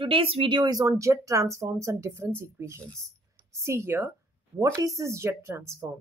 Today's video is on z transforms and difference equations. See here, what is this z transform?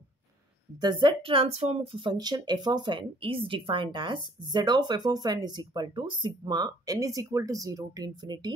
The z transform of a function f of n is defined as z of f of n is equal to sigma n is equal to 0 to infinity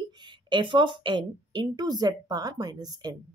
f of n into z power minus n.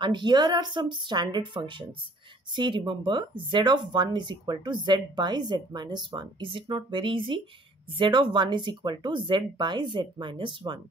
And here are some standard functions. See remember z of 1 is equal to z by z minus 1. Is it not very easy? z of 1 is equal to z by z minus 1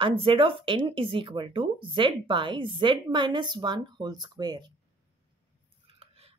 and z of n is equal to z by z minus 1 whole square.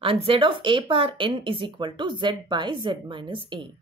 And z of a power n is equal to z by z minus a.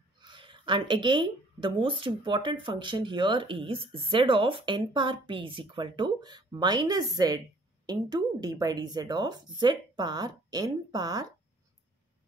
And again the most important function here is z of n power p is equal to minus z into d by dz of z power n power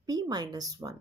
p minus 1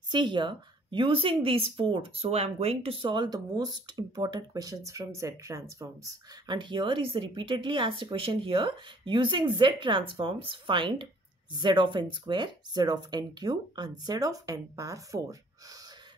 see here using these four so i'm going to solve the most important questions from z transforms. And here is the repeatedly asked question here. Using z transforms find z of n square z of n cube and z of n power 4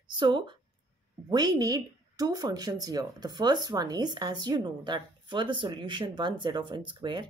so we need two functions here. The first one is as you know that for the solution 1 z of n square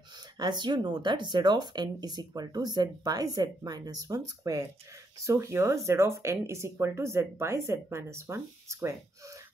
as you know that z of n is equal to z by z minus 1 square so here z of n is equal to z by z minus 1 square.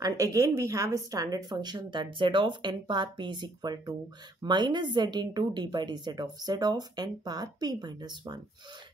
And again we have a standard function that z of n power p is equal to minus z into d by dz of z of n power p minus 1.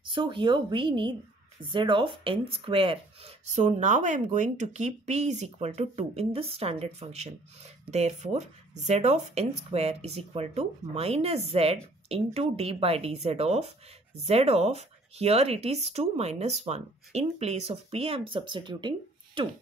So here we need z of n square. So now I am going to keep p is equal to 2 in this standard function. Therefore z of n square is equal to minus z into d by dz of z of here it is 2 minus 1. In place of p I am substituting 2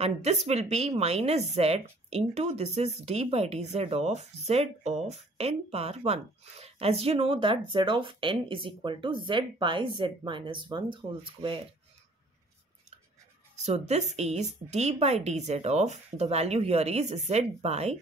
and this will be minus z into this is d by dz of z of n power 1 as you know that z of n is equal to z by z minus 1 whole square so this is d by dz of the value here is z by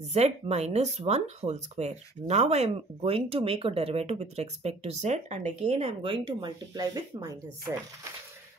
z minus 1 whole square. Now I am going to make a derivative with respect to z and again I am going to multiply with minus z.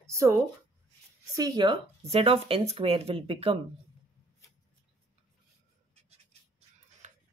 So see here z of n square will become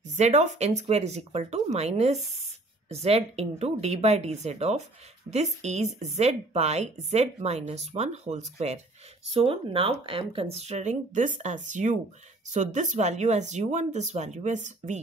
z of n square is equal to minus z into d by dz of this is z by z minus 1 whole square. So now I am considering this as u so this value as u and this value as v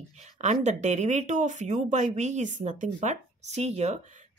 and the derivative of u by v is nothing but see here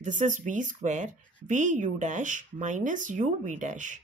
this is v square v u dash minus u v dash.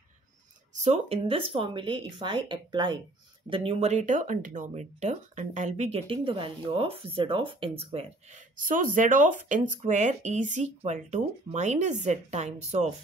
So in this formula if I apply the numerator and denominator and I'll be getting the value of z of n square. So z of n square is equal to minus z times of.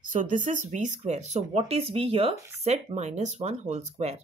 So this is v square. So what is v here? z minus 1 whole square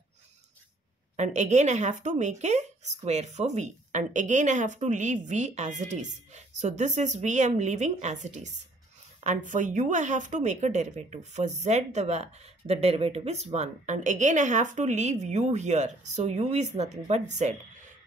and again I have to make a square for V and again I have to leave V as it is. So this is V I am leaving as it is and for U I have to make a derivative. For Z the, the derivative is 1 and again I have to leave U here. So U is nothing but Z.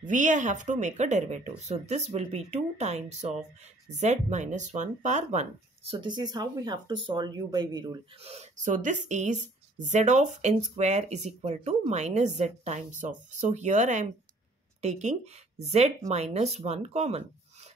V I have to make a derivative. So this will be 2 times of Z minus 1 power 1. So this is how we have to solve U by V rule. So this is z of n square is equal to minus z times of. So here I am taking z minus 1 common.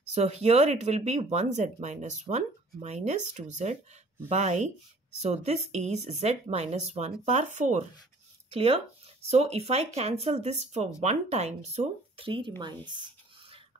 So here it will be 1z minus 1 minus 2z by, so this is z minus 1 par 4. Clear? So if I cancel this for one time, so 3 remains.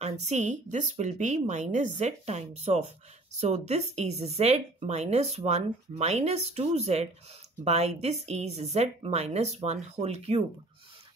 And see, this will be minus z times of. So this is z minus 1 minus 2z by this is z minus 1 whole cube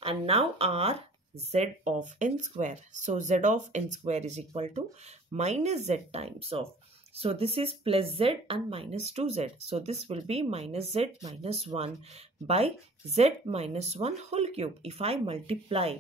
and now r z of n square. So z of n square is equal to minus z times of. So this is plus z and minus 2z. So this will be minus z minus 1 by z minus 1 whole cube. If I multiply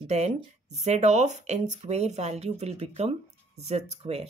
then z of n square value will become z square.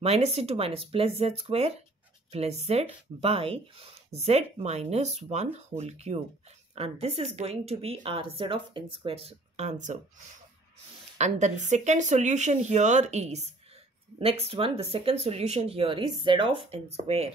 Minus into minus plus z square plus z by z minus 1 whole cube and this is going to be our z of n square answer. And the second solution here is, next one, the second solution here is z of n square,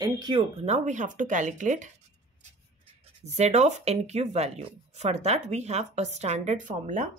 n cube. Now we have to calculate z of n cube value. For that we have a standard formula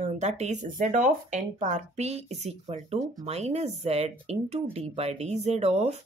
uh, that is z of n power p is equal to minus z into d by dz of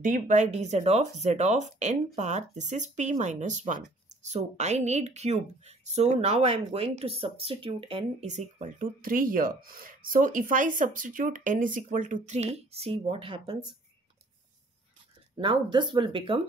d by dz of z of n power this is p minus 1 so i need cube. So now i am going to substitute n is equal to 3 here. So if i substitute n is equal to 3 see what happens. Now this will become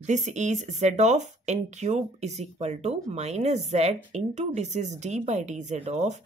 this is z of n cube is equal to minus z into this is d by dz of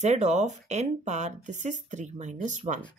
z of n power this is 3 minus 1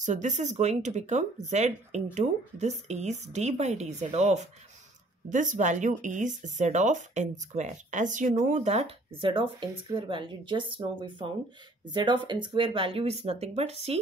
so this is going to become z into this is d by dz of this value is z of n square. As you know that z of n square value just now we found z of n square value is nothing but see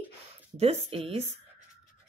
this is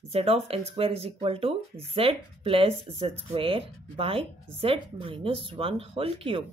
z of n square is equal to z plus z square by z minus 1 whole cube.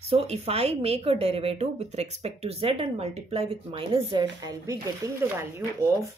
So if I make a derivative with respect to z and multiply with minus z, I'll be getting the value of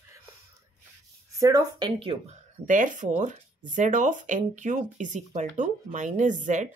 z of n cube. Therefore, z of n cube is equal to minus z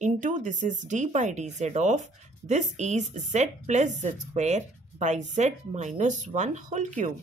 into this is d by dz of this is z plus z square by z minus 1 whole cube.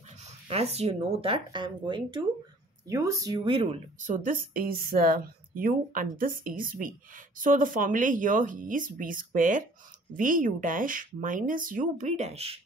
As you know that I am going to use UV rule. So this is uh, u and this is v. So the formula here is v square v u dash minus u v dash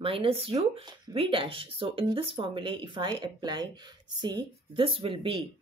minus u v dash. So in this formula if I apply see this will be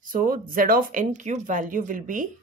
so z of n cube value will be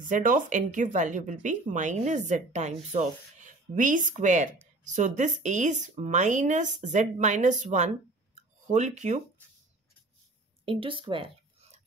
z of n cube value will be minus z times of v square. So this is minus z minus 1 whole cube into square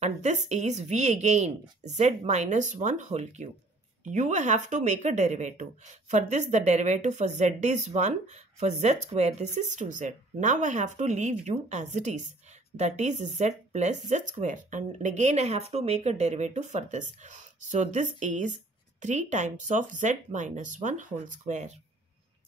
and this is v again z minus 1 whole cube you have to make a derivative. For this, the derivative for z is 1. For z square, this is 2z. Now I have to leave u as it is. That is z plus z square. And again, I have to make a derivative for this. So this is 3 times of z minus 1 whole square.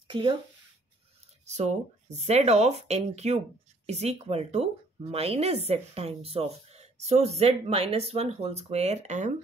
Clear? So z of n cube is equal to minus z times of. So z minus 1 whole square I am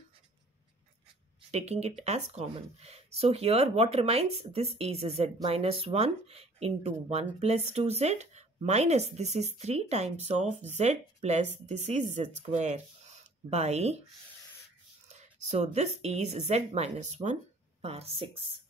taking it as common. So here what remains? This is z minus 1 into 1 plus 2z minus this is 3 times of z plus this is z square by so this is z minus 1 power 6.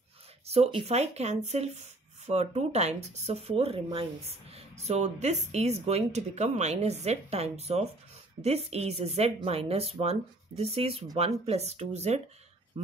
So if I cancel for 2 times so 4 remains. So this is going to become minus z times of this is z minus 1 this is 1 plus 2z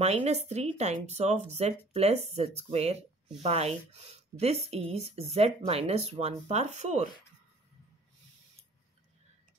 minus 3 times of z plus z square by this is z minus 1 power 4.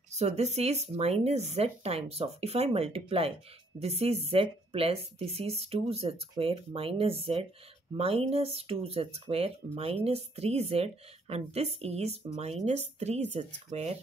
So this is minus z times of if I multiply this is z plus this is 2z square minus z minus 2z square minus 3z and this is minus 3z square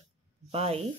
by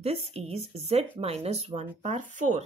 this is z minus 1 power 4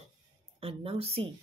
and now see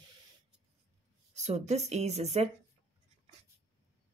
so this is z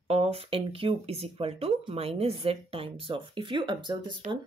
of n cube is equal to minus z times of. If you observe this one,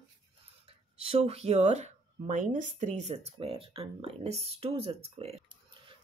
so here minus 3z square and minus 2z square.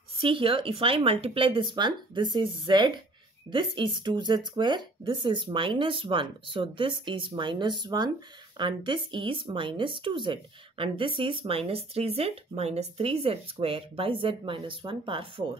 See here, if I multiply this one, this is z, this is 2z square, this is minus 1. So this is minus 1 and this is minus 2z and this is minus 3z minus 3z square by z minus 1 power 4.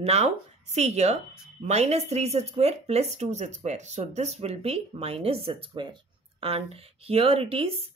Now see here minus 3z square plus 2z square. So this will be minus z square and here it is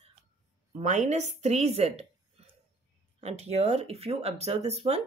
minus 3z and here if you observe this one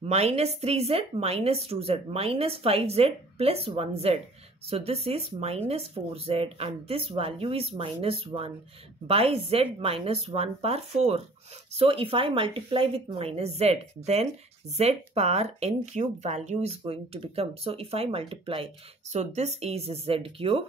minus 3z minus 2z minus 5z plus 1z. So this is minus 4z and this value is minus 1 by z minus 1 power 4. So if I multiply with minus z then z power n cube value is going to become. So if I multiply, so this is z cube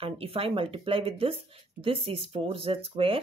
and if I multiply with this, this is 4z square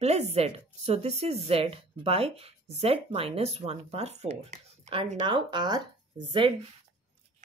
plus z. So this is z by z minus 1 power 4. And now our z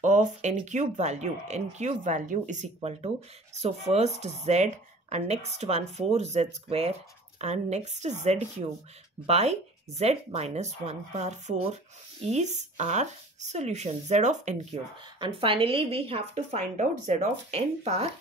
of n cube value, n cube value is equal to, so first z and next one 4z square and next z cube by z minus 1 power 4 is our solution z of n cube. And finally we have to find out z of n power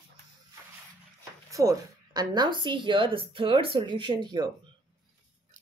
4. And now see here this third solution here.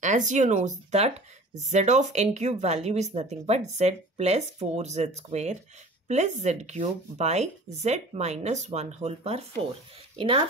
As you know that z of n cube value is nothing but z plus 4z square plus z cube by z minus 1 whole power 4 in our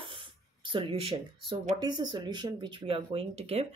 solution. So what is the solution which we are going to give?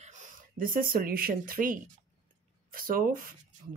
This is solution 3. So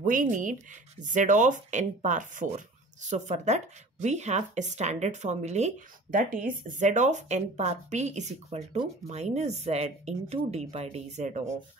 we need z of n power 4. So for that we have a standard formula that is z of n power p is equal to minus z into d by dz of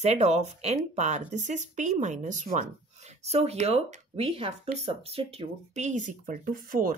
z of n power this is p minus 1. So here we have to substitute p is equal to 4.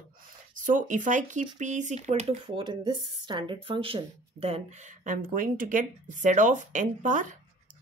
So if I keep p is equal to 4 in this standard function then I'm going to get z of n power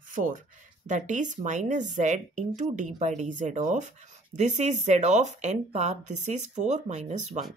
4 that is minus z into d by dz of this is z of n power this is 4 minus 1.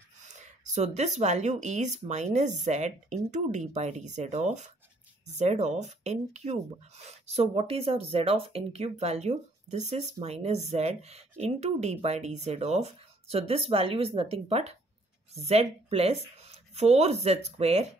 So this value is minus z into d by dz of z of n cube. So what is our z of n cube value? This is minus z into d by dz of. So this value is nothing but z plus 4z square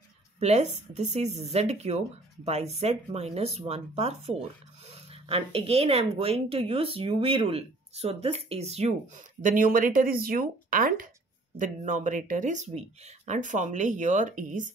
plus this is z cube by z minus 1 power 4. And again I am going to use UV rule. So this is u. The numerator is u and the denominator is v. And formula here is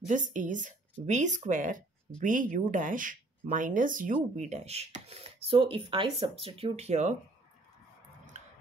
this is v square vu dash minus uv dash. So if I substitute here,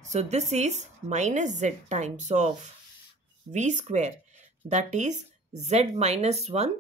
so this is minus z times of v square. That is z minus 1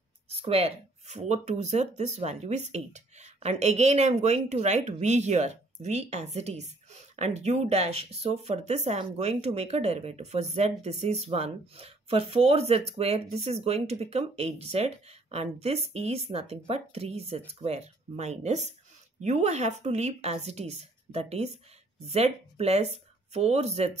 square. 4 2 z this value is 8 and again I am going to write v here. V as it is. And u dash. So for this I am going to make a derivative. For z this is 1 for 4z square this is going to become 8z and this is nothing but 3z square minus u have to leave as it is. That is z plus 4z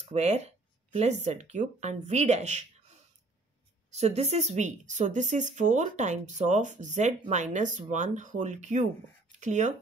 square plus z cube and v dash. So this is v. So this is 4 times of z minus 1 whole cube. Clear?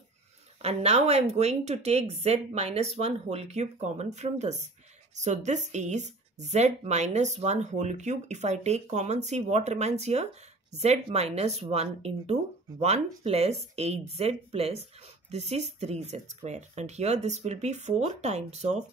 And now I am going to take z minus 1 whole cube common from this. So this is z minus 1 whole cube. If I take common, see what remains here? z minus 1 into 1 plus 8z plus this is 3z square. And here this will be 4 times of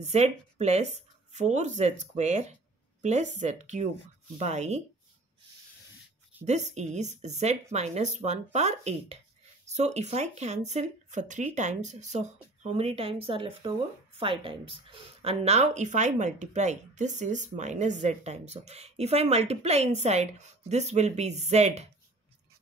z plus 4z square plus z cube by this is z minus 1 power 8. So if I cancel for 3 times, so how many times are left over? 5 times. And now if I multiply, this is minus z times. So if I multiply inside, this will be z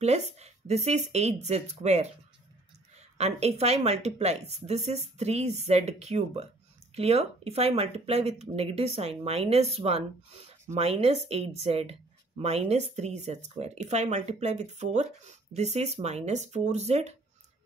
plus this is 8z square. And if I multiply, this is 3z cube Clear? If I multiply with negative sign, minus 1, minus 8z, minus 3z square. If I multiply with 4, this is minus 4z,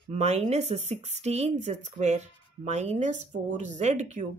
minus 16z square, minus 4z cube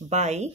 by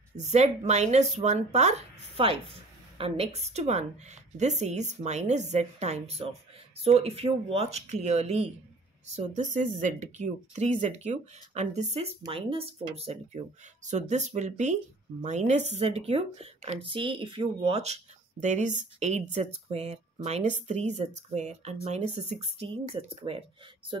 z minus 1 power 5 and next one this is minus z times of so if you watch clearly so this is z cube, 3z cube and this is minus 4z cube. So this will be minus z cube and see if you watch there is 8z square, minus 3z square and minus 16z square. So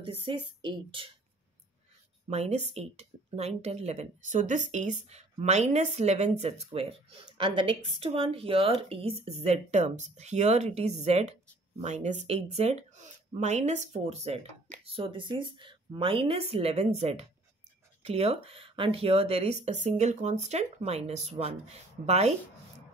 this is 8 minus 8, 9, 10, 11. So this is minus 11z square. And the next one here is z terms. Here it is z minus 8z minus 4z. So this is minus 11z. Clear? And here there is a single constant minus 1 by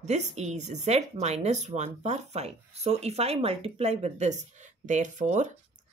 this is z minus 1 power 5. So if I multiply with this, therefore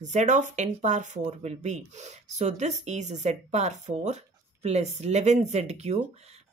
z of n power 4 will be. So this is z power 4 plus 11z cube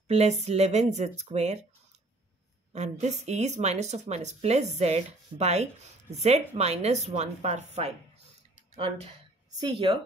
plus 11z square and this is minus of minus plus z by z minus 1 power 5 and see here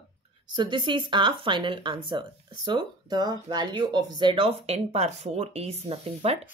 so this is our final answer so the value of z of n power 4 is nothing but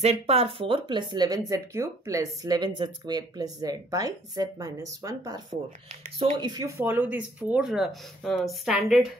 z power 4 plus 11z cube plus 11z square plus z by z minus 1 power 4. So if you follow these four uh, uh, standard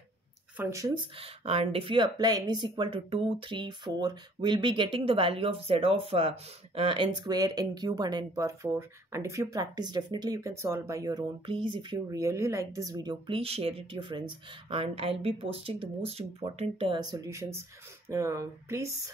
functions. And if you apply n is equal to 2 3 4 we'll be getting the value of z of uh, uh, n square n cube and n power 4 and if you practice definitely you can solve by your own. Please if you really like this video please share it to your friends. And i'll be posting the most important uh, solutions. Uh, please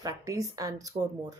practice and score more